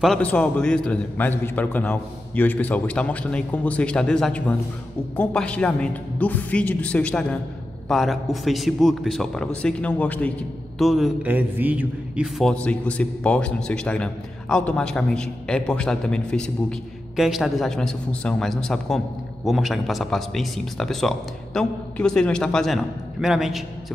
Fala pessoal, beleza? Trazer mais um vídeo para o canal e hoje pessoal vou estar mostrando aí como você está desativando o compartilhamento do feed do seu Instagram para o Facebook, pessoal. Para você que não gosta aí que todo é, vídeo e fotos aí que você posta no seu Instagram automaticamente é postado também no Facebook, quer estar desativando essa função, mas não sabe como? Vou mostrar aqui um passo a passo bem simples, tá pessoal? Então, o que vocês vão estar fazendo? Primeiramente, você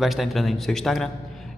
vai estar entrando aí no seu Instagram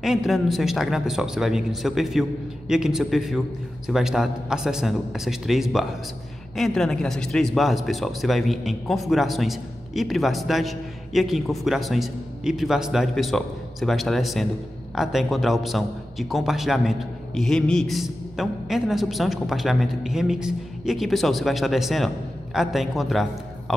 Entrando no seu Instagram, pessoal, você vai vir aqui no seu perfil e aqui no seu perfil você vai estar acessando essas três barras. Entrando aqui nessas três barras, pessoal, você vai vir em configurações e privacidade e aqui em configurações e privacidade, pessoal, você vai estar descendo até encontrar a opção de compartilhamento e remix. Então, entra nessa opção de compartilhamento e remix e aqui, pessoal, você vai estar descendo ó, até encontrar a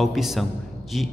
opção de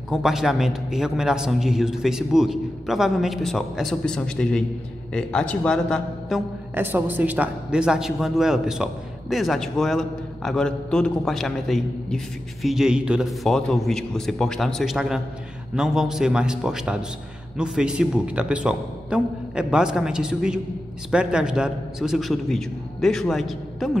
compartilhamento e recomendação de rios do Facebook. Provavelmente, pessoal, essa opção esteja aí é, ativada, tá? Então, é só você estar desativando ela, pessoal. Desativou ela, agora todo compartilhamento aí de feed aí, toda foto ou vídeo que você postar no seu Instagram não vão ser mais postados no Facebook, tá pessoal? Então é basicamente esse o vídeo. Espero ter ajudado. Se você gostou do vídeo, deixa o like. Tamo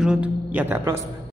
junto e até a próxima.